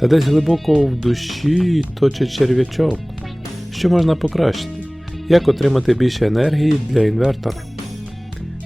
Та десь глибоко в душі точить черв'ячок. Що можна покращити? Як отримати більше енергії для інвертора?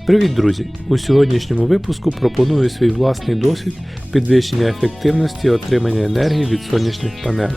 Привіт, друзі! У сьогоднішньому випуску пропоную свій власний досвід підвищення ефективності отримання енергії від сонячних панелей.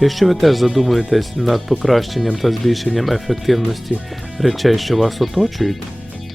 Якщо ви теж задумуєтесь над покращенням та збільшенням ефективності речей, що вас оточують,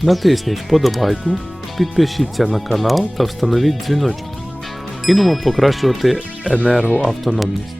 натисніть вподобайку, підпишіться на канал та встановіть дзвіночок. Ідемо покращувати енергоавтономність.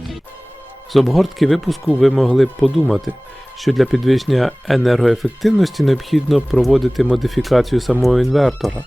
З обгортки випуску ви могли б подумати, що для підвищення енергоефективності необхідно проводити модифікацію самого інвертора,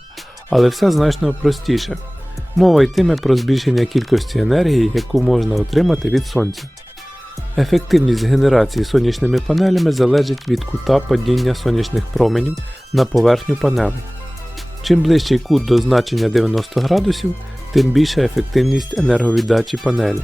але все значно простіше. Мова йтиме про збільшення кількості енергії, яку можна отримати від сонця. Ефективність генерації сонячними панелями залежить від кута падіння сонячних променів на поверхню панелей. Чим ближчий кут до значення 90 градусів, тим більша ефективність енерговіддачі панелі.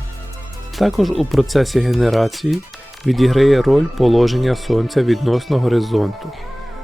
Також у процесі генерації відіграє роль положення сонця відносно горизонту.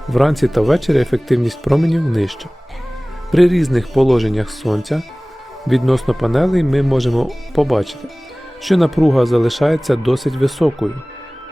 Вранці та ввечері ефективність променів нижча. При різних положеннях сонця відносно панелей ми можемо побачити, що напруга залишається досить високою.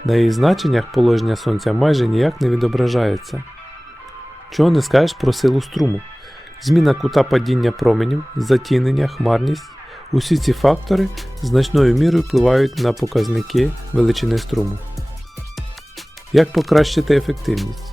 На її значеннях положення сонця майже ніяк не відображається. Чого не скажеш про силу струму? Зміна кута падіння променів, затінення, хмарність усі ці фактори значною мірою впливають на показники величини струму. Як покращити ефективність?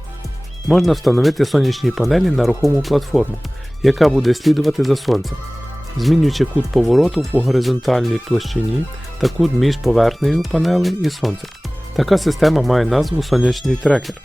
Можна встановити сонячні панелі на рухому платформу, яка буде слідувати за сонцем, змінюючи кут повороту в горизонтальній площині та кут між поверхнею панелей і сонцем. Така система має назву сонячний трекер.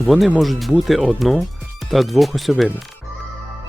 Вони можуть бути одно- та двохосьовими.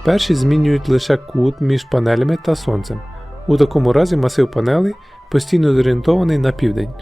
Перші змінюють лише кут між панелями та сонцем. У такому разі масив панелей постійно зорієнтований на південь.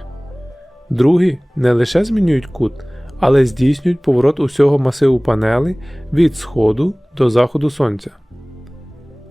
Другі не лише змінюють кут, але здійснюють поворот усього масиву панелей від сходу до заходу сонця.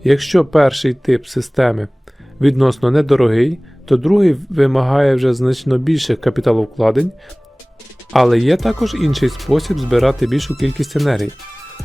Якщо перший тип системи відносно недорогий, то другий вимагає вже значно більших капіталовкладень, але є також інший спосіб збирати більшу кількість енергії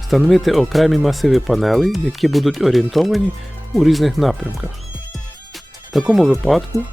встановити окремі масиви панелей, які будуть орієнтовані у різних напрямках. В такому випадку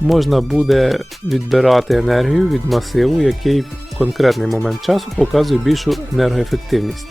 можна буде відбирати енергію від масиву, який в конкретний момент часу показує більшу енергоефективність.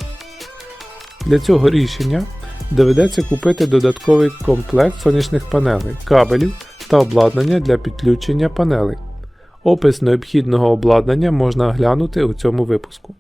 Для цього рішення доведеться купити додатковий комплект сонячних панелей, кабелів та обладнання для підключення панелей. Опис необхідного обладнання можна оглянути у цьому випуску.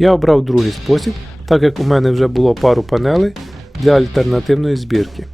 Я обрав другий спосіб, так як у мене вже було пару панелей для альтернативної збірки.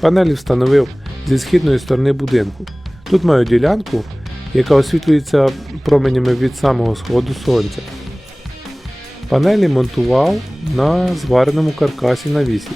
Панелі встановив зі східної сторони будинку. Тут маю ділянку, яка освітлюється променями від самого сходу сонця. Панелі монтував на звареному каркасі навісі.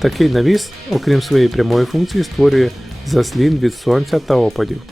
Такий навіс, окрім своєї прямої функції, створює заслін від сонця та опадів.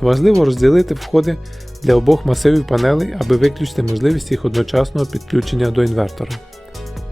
Важливо розділити входи для обох масивів панелей, аби виключити можливість їх одночасного підключення до інвертора.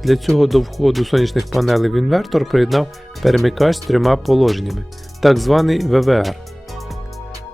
Для цього до входу сонячних панелей в інвертор приєднав перемикач з трьома положеннями, так званий VVR.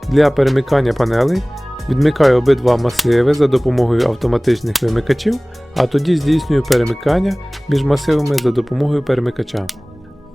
Для перемикання панелей відмикаю обидва масиви за допомогою автоматичних вимикачів, а тоді здійснюю перемикання між масивами за допомогою перемикача.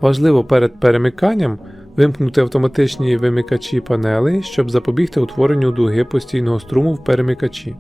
Важливо перед перемиканням вимкнути автоматичні вимикачі панелей, щоб запобігти утворенню дуги постійного струму в перемикачі.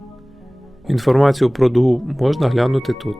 Інформацію про дугу можна глянути тут.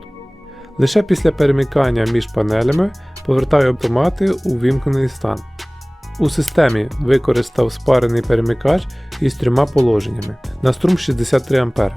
Лише після перемикання між панелями повертаю автомати у вимкнений стан. У системі використав спарений перемикач із трьома положеннями на струм 63 А.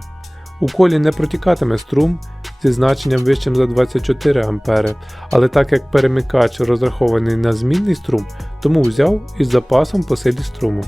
У колі не протікатиме струм зі значенням вищим за 24 А, але так як перемикач розрахований на змінний струм, тому взяв із запасом по силі струму.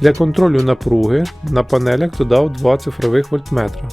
Для контролю напруги на панелях додав два цифрових вольтметра.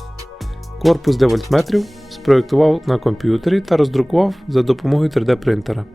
Корпус для вольтметрів спроєктував на комп'ютері та роздрукував за допомогою 3D принтера.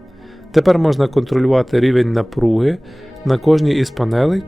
Тепер можна контролювати рівень напруги на кожній із панелей,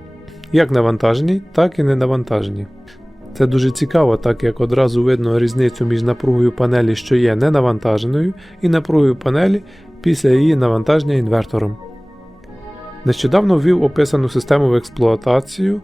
як навантаженій, так і ненавантаженій. Це дуже цікаво, так як одразу видно різницю між напругою панелі, що є ненавантаженою, і напругою панелі після її навантаження інвертором. Нещодавно ввів описану систему в експлуатацію,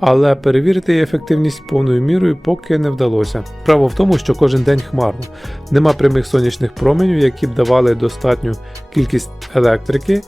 але перевірити її ефективність повною мірою поки не вдалося. Справа в тому, що кожен день хмарно, нема прямих сонячних променів, які б давали достатню кількість електрики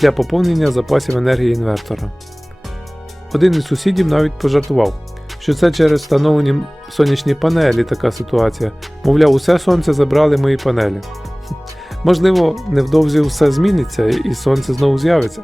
для поповнення запасів енергії інвертора. Один із сусідів навіть пожартував, що це через встановлені сонячні панелі така ситуація. Мовляв, усе сонце забрали мої панелі. Можливо, невдовзі все зміниться і сонце знову з'явиться.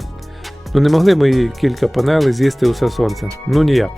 Ну не могли мої кілька панелей з'їсти усе сонце. Ну ніяк.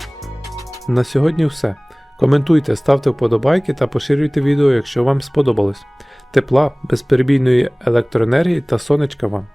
На сьогодні все. Коментуйте, ставте вподобайки та поширюйте відео, якщо вам сподобалось. Тепла, безперебійної електроенергії та сонечка вам.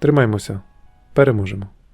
Тримаймося, переможемо!